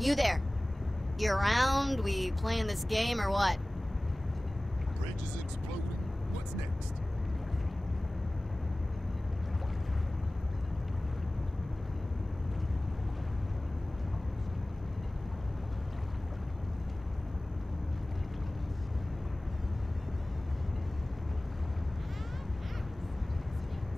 You there. You around? We playing this game or what? Bridge is exploding. What's next?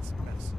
Need some medicine.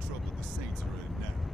Trouble the Saints are in now.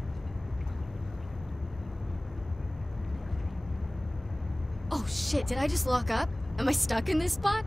Shit, did I just lock up? Am I stuck in this spot?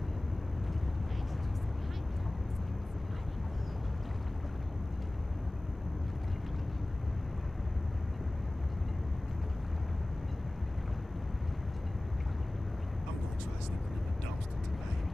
I'm gonna try in the dumpster tonight.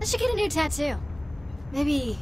I should get a new tattoo. Maybe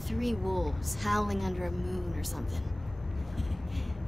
three wolves howling under a moon or something.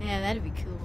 yeah, that'd be cool.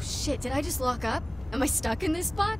Oh shit, did I just lock up? Am I stuck in this spot?